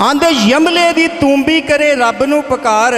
ਆਂਦੇ, ਯਮਲੇ ਦੀ ਤੂੰਬੀ ਕਰੇ ਰੱਬ ਨੂੰ ਪੁਕਾਰ,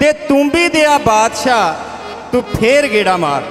ਤੇ ਤੂੰਬੀ ਦਿਆ ਬਾਦਸ਼ਾਹ, ਤੂੰ ਫੇਰ ਗੇੜਾ ਮਾਰ।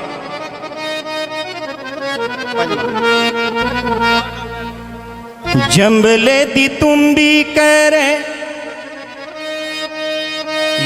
ਜੰਬਲੇ ਦੀ ਤੂੰਬੀ ਕਰੇ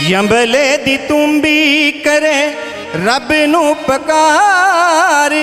ਜੰਬਲੇ ਦੀ ਤੂੰਬੀ ਕਰੇ, ਰੱਬ ਨੂੰ ਪੁਕਾਰ।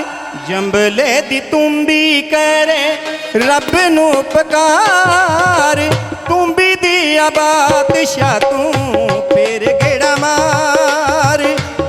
ਜੰਬਲੇ ਦੀ ਤੁੰਬੀ ਕਰੇ, ਰੱਬ ਨੂੰ ਪੁਕਾਰ। ਤੁੰਬੀ ਦੀ ਬਾਦਸ਼ਾਹ ਤੂੰ ਫੇਰ ਗੇੜਾ ਮਾਰ।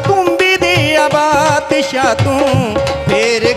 ਤੁੰਬੀ ਦੀ ਬਾਦਸ਼ਾਹ ਤੂੰ ਫੇਰ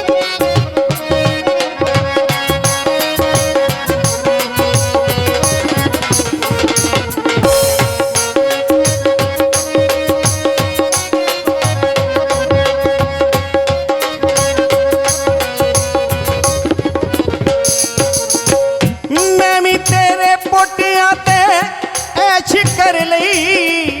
ਪੋਟਿਆਂ ਤੇ ਐਸ਼ ਕਰ ਲਈ।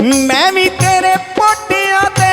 ਮੈਂ ਵੀ ਤੇਰੇ ਪੋਟਿਆਂ ਤੇ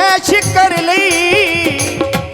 ਐਸ਼ ਕਰ ਲਈ।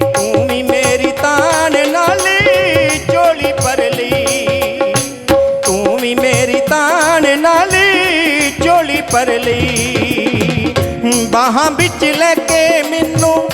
ਤੂੰ ਵੀ ਮੇਰੀ ਤਾਨ ਨਾਲ ਝੋਲੀ ਭਰ ਲਈ। ਤੂੰ ਵੀ ਮੇਰੀ ਤਾਨ ਨਾਲ ਝੋਲੀ ਭਰ ਲਈ। ਬਾਹਾਂ ਵਿੱਚ ਲੈ ਕੇ ਮੈਨੂੰ,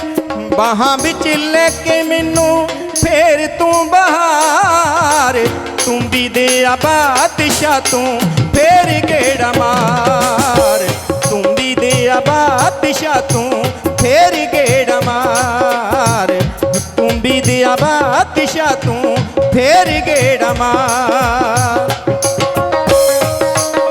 ਬਾਹਾਂ ਵਿੱਚ ਲੈ ਕੇ ਮੈਨੂੰ ਫੇਰ ਤੂੰ ਬਹਾਰ। ਤੂੰ ਵੀ ਦੇ ਆ ਬਾਦਸ਼ਾਹ ਤੂੰ, ਫੇਰ ਗੇੜਾ ਮਾਰ? ਤੂੰ ਵੀ ਦੇ ਆ ਬਾਦਸ਼ਾਹ ਤੂੰ, ਫੇਰ ਗੇੜਾ ਮਾਰ? ਤੂੰ ਵੀ ਦੇ ਆ ਬਾਦਸ਼ਾਹ ਤੂੰ, ਫੇਰ ਗੇੜਾ ਮਾਰ?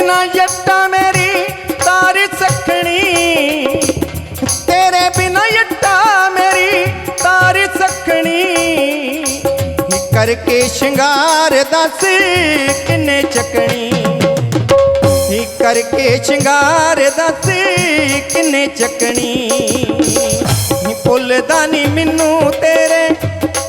ਬਿਨਾ ਜੱਟਾਂ ਮੇਰੀ ਤਾਰ ਸਖਣੀ। ਤੇਰੇ ਬਿਨਾ ਜੱਟਾਂ ਮੇਰੀ ਤਾਰ ਸਖਣੀ। ਕਰਕੇ ਸ਼ਿੰਗਾਰ ਦੱਸ ਕਿੰਨੇ ਚੱਕਣੀ। ਨੀ ਕਰਕੇ ਸ਼ਿੰਗਾਰ ਦੱਸ ਕਿੰਨੇ ਚੱਕਣੀ। ਭੁੱਲਦਾ ਨਹੀਂ ਮੈਨੂੰ ਤੇਰੇ,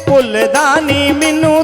ਭੁੱਲਦਾ ਨਹੀਂ ਮੈਨੂੰ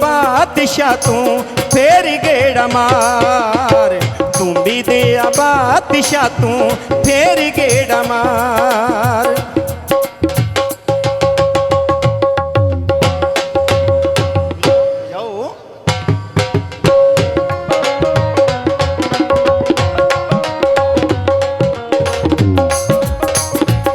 ਬਾਦਸ਼ਾਹ ਤੂੰ ਫੇਰ ਗੇੜਾ ਮਾਰ ਤੂੰ ਵੀ ਦੇ ਬਾਦਸ਼ਾਹ ਤੂੰ ਫੇਰ ਗੇੜਾ ਮਾਰ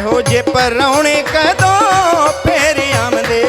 ਇਹੋ ਜੇ ਪਰੌਣੇ ਕਦੋਂ ਫੇਰ ਆਮਦੇ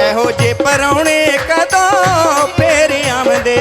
ਇਹੋ ਜੇ ਪਰੌਣੇ ਕਦੋਂ ਫੇਰ ਆਮਦੇ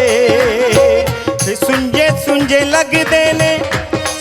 ਤੇ ਸੁੰਝੇ ਸੁੰਝੇ ਲੱਗਦੇ ਨੇ,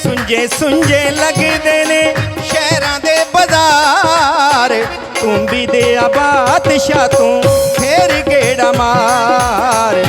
ਸੁੰਝੇ ਸੁੰਝੇ ਲੱਗਦੇ ਨੇ ਸ਼ਹਿਰਾਂ ਦੇ ਬਾਜ਼ਾਰ। ਤੂੰ ਵੀ ਦੇ ਆ ਬਾਦਸ਼ਾਹ ਤੂੰ ਫੇਰ ਗੇੜਾ ਮਾਰ।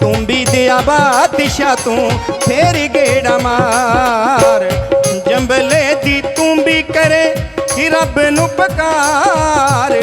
ਤੂੰ ਵੀ ਦੇ ਆ ਬਾਦਸ਼ਾਹ ਤੂੰ ਫੇਰ ਗੇੜਾ ਮਾਰ। ਜੰਬਲੇ ਦੀ ਵੀ ਕਰੇ ਕਿ ਰੱਬ ਨੂੰ ਪਕਾਰ।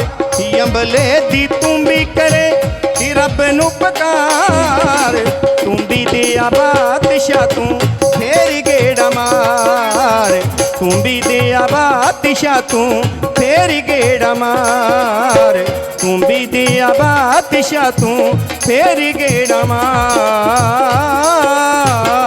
ਅੰਬਲੇ ਦੀ ਤੂੰ ਵੀ ਕਰੇ ਕਿ ਰੱਬ ਨੂੰ ਪਕਾਰ। ਤੂੰ ਵੀ ਦੇ ਆ ਬਾਦਸ਼ਾਹ ਤੂੰ ਫੇਰ ਗੇੜਾ ਮਾਰ। ਤੂੰ ਵੀ ਦੇ ਬਾਦਸ਼ਾਹ ਤੂੰ ਫੇਰ ਗੇੜਾ ਮਾਰ। ਤੂੰ ਵੀ ਦੇ ਬਾਦਸ਼ਾਹ ਤੂੰ ਫੇਰ ਗੇੜਾ ਮਾਰ।